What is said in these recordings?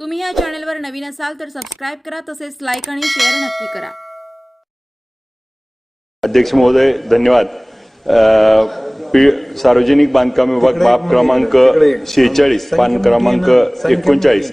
तुम्ही या चॅनलवर नवीन असाल तर सबस्क्राईब करा तसेच लाईक आणि शेअर नक्की करा. अध्यक्ष महोदय धन्यवाद. सार्वजनिक बांधकाम विभाग बाब क्रमांक शेहेचाळीस पान क्रमांक एकोणचाळीस.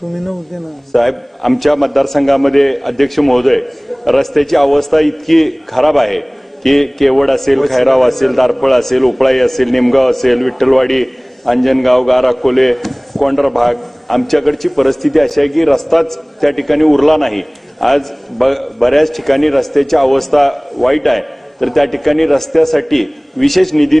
तुम्ही नव्हते ना. साहेब आमच्या मतदारसंघामध्ये अध्यक्ष महोदय रस्त्याची अवस्था इतकी खराब आहे की केवड असेल खैराव असेल दारपळ असेल उपळाई असेल निमगाव असेल विठ्ठलवाडी अंजनगाव गार अकोले कोंढर भाग आमच्याकडची परिस्थिती अशी आहे की रस्ताच त्या ठिकाणी उरला नाही. आज ब- बऱ्याच ठिकाणी रस्त्याची अवस्था वाईट आहे. तर त्या ठिकाणी रस्त्यासाठी विशेष निधी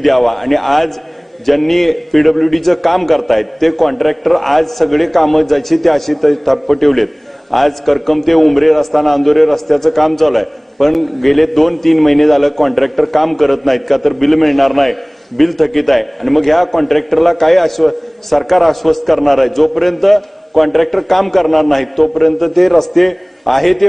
द्यावा. आणि आज ज्यांनी पीडब्ल्यू डीचं काम करतायत ते कॉन्ट्रॅक्टर आज सगळे कामं ज्याची ते अशी त- ठप्प ठेवलेत. आज करकम ते उमरे रस्ता नांदोरे रस्त्याचं काम चालू आहे. पण गेले दोन तीन महिने झालं कॉन्ट्रॅक्टर काम करत नाहीत का? तर बिल मिळणार नाही. बिल थकीत आहे. आणि मग ह्या कॉन्ट्रॅक्टरला काय आश्व सरकार आश्वस्त करणार आहे? जोपर्यंत कॉन्ट्रॅक्टर काम करणार नाहीत तोपर्यंत ते रस्ते आहे ते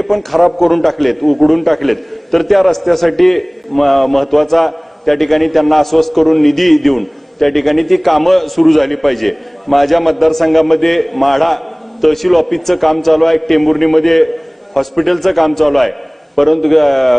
पण खराब करून टाकलेत उघडून टाकलेत. तर त्या रस्त्यासाठी म- महत्त्वाचा त्या ठिकाणी त्यांना आश्वस्त करून निधी देऊन त्या ठिकाणी ती कामं सुरू झाली पाहिजे. माझ्या मतदारसंघामध्ये माढा तहसील ऑफिसचं काम चालू आहे टेंभुर्णीमध्ये हॉस्पिटलचं काम चालू आहे. परंतु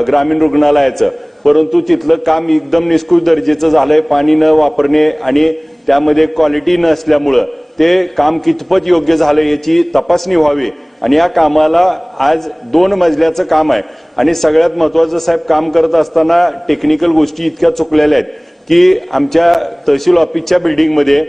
ग्रामीण रुग्णालयाचं. परंतु तिथलं काम एकदम निष्कृत दर्जेचं झालंय पाणी न वापरणे आणि त्यामध्ये क्वालिटी नसल्यामुळं. ते काम कितपत योग्य झालं याची तपासणी व्हावी. आणि या कामाला आज दोन मजल्याचं काम आहे. आणि सगळ्यात महत्वाचं साहेब काम करत असताना टेक्निकल गोष्टी इतक्या चुकलेल्या आहेत की आमच्या तहसील ऑफिसच्या बिल्डिंगमध्ये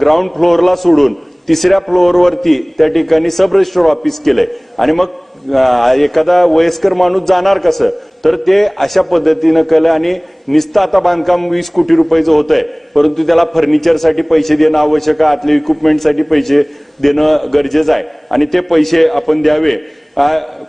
ग्राउंड फ्लोअरला सोडून तिसऱ्या फ्लोअरवरती त्या ठिकाणी सब रजिस्टर ऑफिस केलंय. आणि मग एखादा वयस्कर माणूस जाणार कसं? तर ते अशा पद्धतीनं केलं आणि नुसतं आता बांधकाम वीस कोटी रुपयाचं होत आहे परंतु त्याला फर्निचरसाठी पैसे देणं आवश्यक आहे आतल्या इक्विपमेंटसाठी पैसे देणं गरजेचं आहे. आणि ते पैसे आपण द्यावे.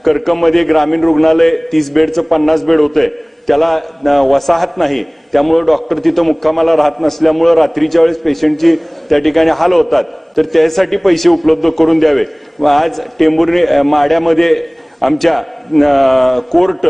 कर्कममध्ये ग्रामीण रुग्णालय तीस बेडचं पन्नास बेड होतंय. त्याला वसाहत नाही. त्यामुळे डॉक्टर तिथं मुक्कामाला राहत नसल्यामुळं रात्रीच्या वेळेस पेशंटची त्या ठिकाणी हाल होतात. तर त्यासाठी पैसे उपलब्ध करून द्यावे. व आज टेंभुर्णी माड्यामध्ये आमच्या कोर्ट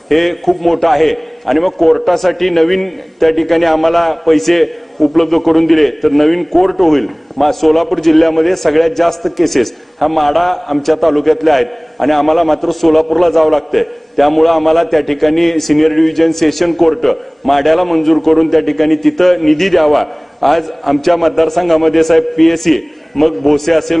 हे खूप मोठं आहे. आणि मग कोर्टासाठी नवीन त्या ठिकाणी आम्हाला पैसे उपलब्ध करून दिले. तर नवीन कोर्ट होईल. मा सोलापूर जिल्ह्यामध्ये सगळ्यात जास्त केसेस हा माडा आमच्या तालुक्यातल्या आहेत. आणि आम्हाला मात्र सोलापूरला जावं लागतंय. त्यामुळं आम्हाला त्या ठिकाणी सिनियर डिव्हिजन सेशन कोर्ट माड्याला मंजूर करून त्या ठिकाणी तिथं निधी द्यावा. आज आमच्या मतदारसंघामध्ये साहेब पी एस सी मग भोसे असेल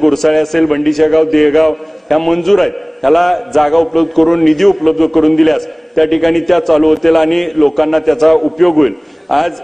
गुरसाळे असेल बंडीशेगाव देहगाव ह्या मंजूर आहेत. त्याला जागा उपलब्ध करून निधी उपलब्ध करून दिल्यास त्या ठिकाणी त्या चालू होतील आणि लोकांना त्याचा उपयोग होईल. आज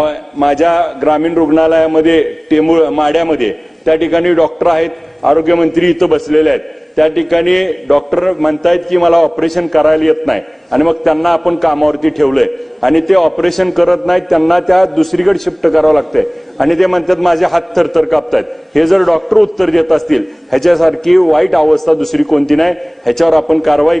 माझ्या ग्रामीण रुग्णालयामध्ये टेमुळ माड्यामध्ये त्या ठिकाणी डॉक्टर आहेत आरोग्यमंत्री इथं बसलेले आहेत. त्या ठिकाणी डॉक्टर म्हणतायत की मला ऑपरेशन करायला येत नाही. आणि मग त्यांना आपण कामावरती ठेवलंय. आणि ते ऑपरेशन करत नाहीत त्यांना त्या दुसरीकडे शिफ्ट करावं लागतंय. आणि ते म्हणतात माझे हात थरथर कापतायत. हे जर डॉक्टर उत्तर देत असतील ह्याच्यासारखी वाईट अवस्था दुसरी कोणती नाही ह्याच्यावर आपण कारवाई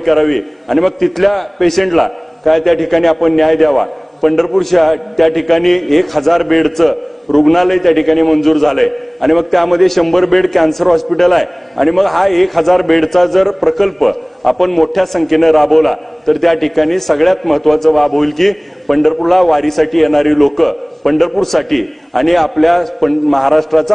करावी. आणि मग तिथल्या पेशंटला काय त्या ठिकाणी आपण न्याय द्यावा. पंढरपूर शहर त्या ठिकाणी एक हजार बेडचं रुग्णालय त्या ठिकाणी मंजूर झालंय. आणि मग त्यामध्ये शंभर बेड कॅन्सर हॉस्पिटल आहे. आणि मग हा एक हजार बेडचा जर प्रकल्प आपण मोठ्या संख्येनं राबवला तर त्या ठिकाणी सगळ्यात महत्वाचं बाब होईल की पंढरपूरला वारीसाठी येणारी लोक पंढरपूरसाठी आणि आपल्या पं- महाराष्ट्राचा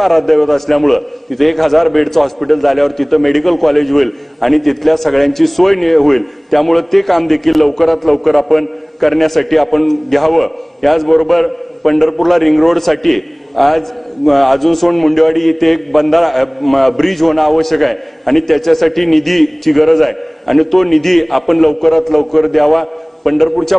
आराध्यवत असल्यामुळं तिथे एक हजार बेडचं हॉस्पिटल झाल्यावर तिथं मेडिकल कॉलेज होईल आणि तिथल्या सगळ्यांची सोय होईल. त्यामुळं ते काम देखील लवकरात लवकर आपण करण्यासाठी आपण घ्यावं. याचबरोबर पंढरपूरला रिंग रोडसाठी आज अजून सोन मुंडेवाडी इथे एक बंधारा ब्रिज होणं आवश्यक आहे. आणि त्याच्यासाठी निधीची गरज आहे. आणि तो निधी आपण लवकरात लवकर द्यावा. पंढरपूरच्या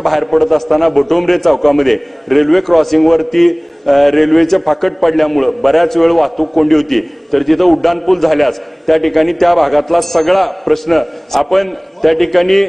बाहेर पडत असताना भटोंबरे चौकामध्ये रेल्वे क्रॉसिंगवरती रेल्वेचे रेल्वेचं फाकट पडल्यामुळं बऱ्याच वेळ वाहतूक कोंडी होती. तर तिथं उड्डाणपूल झाल्यास त्या ठिकाणी त्या भागातला सगळा प्रश्न आपण त्या ठिकाणी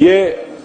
हे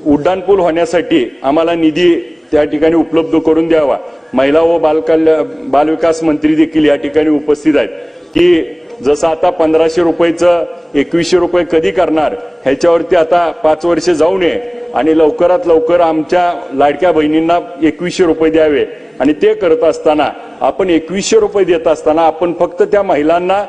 उड्डाणपूल होण्यासाठी आम्हाला निधी त्या ठिकाणी उपलब्ध करून द्यावा. महिला व बालकल्याण बालविकास मंत्री देखील या ठिकाणी उपस्थित आहेत. की जसं आता पंधराशे रुपयेचं एकवीसशे रुपये कधी करणार ह्याच्यावरती आता पाच वर्ष जाऊ नये. आणि लवकरात लवकर आमच्या लाडक्या बहिणींना एकवीसशे रुपये द्यावे. आणि ते करत असताना आपण एकवीसशे रुपये देत असताना आपण फक्त त्या महिलांना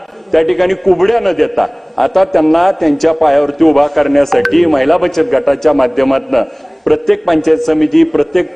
त्या ठिकाणी कुबड्या न देता आता त्यांना त्यांच्या पायावरती उभा करण्यासाठी महिला बचत गटाच्या माध्यमातून प्रत्येक पंचायत समिती प्रत्येक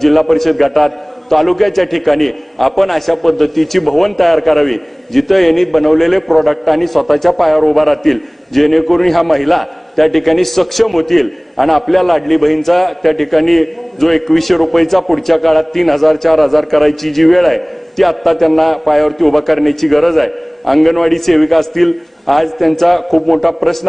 जिल्हा परिषद गटात तालुक्याच्या ठिकाणी आपण अशा पद्धतीची भवन तयार करावी जिथं यांनी बनवलेले प्रोडक्ट आणि स्वतःच्या पायावर उभा राहतील. जेणेकरून ह्या महिला त्या ठिकाणी सक्षम होतील आणि आपल्या लाडली बहीणचा त्या ठिकाणी जो एकवीसशे रुपयेचा पुढच्या काळात तीन हजार चार हजार करायची जी वेळ आहे ती आत्ता त्यांना पायावरती उभा करण्याची गरज आहे. अंगणवाडी सेविका असतील आज त्यांचा खूप मोठा प्रश्न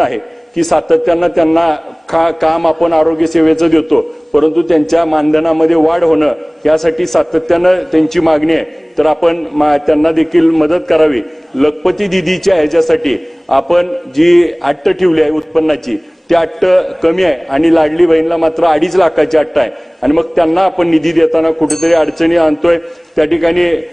आहे की सातत्यानं त्यांना का काम आपण आरोग्य सेवेचं देतो परंतु त्यांच्या मानधनामध्ये वाढ होणं यासाठी सातत्यानं त्यांची मागणी आहे. तर आपण मा- त्यांना देखील मदत करावी. लखपती दिदीच्या ह्याच्यासाठी आपण जी अट्ट ठेवली आहे उत्पन्नाची ती अट्ट कमी आहे आणि लाडली बहीणला मात्र अडीच लाखाची अट्ट आहे. आणि मग त्यांना आपण निधी देताना कुठेतरी अडचणी आणतोय. त्या ठिकाणी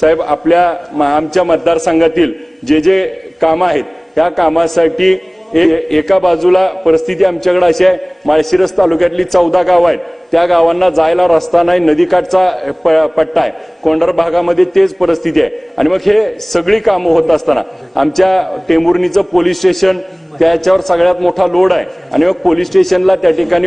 साहेब आपल्या म- आमच्या मतदारसंघातील जे जे कामं आहेत त्या कामासाठी एका बाजूला परिस्थिती आमच्याकडे अशी आहे माळशिरस तालुक्यातली चौदा गावं आहेत. त्या गावांना जायला रस्ता नाही नदीकाठचा प- पट्टा आहे. कोंडर भागामध्ये तेच परिस्थिती आहे. आणि मग हे सगळी कामं होत असताना आमच्या टेंभुर्णीचं पोलीस स्टेशन त्याच्यावर सगळ्यात मोठा लोड आहे. आणि मग पोलीस स्टेशनला त्या ठिकाणी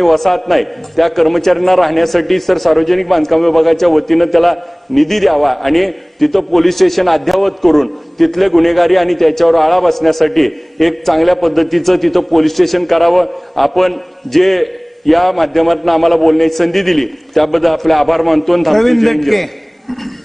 वसाहत नाही. त्या कर्मचाऱ्यांना राहण्यासाठी सर सार्वजनिक बांधकाम विभागाच्या वतीनं त्याला निधी द्यावा आणि तिथं पोलीस स्टेशन अद्यावत करून तिथले गुन्हेगारी आणि त्याच्यावर आळा बसण्यासाठी एक चांगल्या पद्धतीचं तिथं पोलीस स्टेशन करावं. आपण जे या माध्यमातून आम्हाला बोलण्याची संधी दिली त्याबद्दल आपले आभार मानतो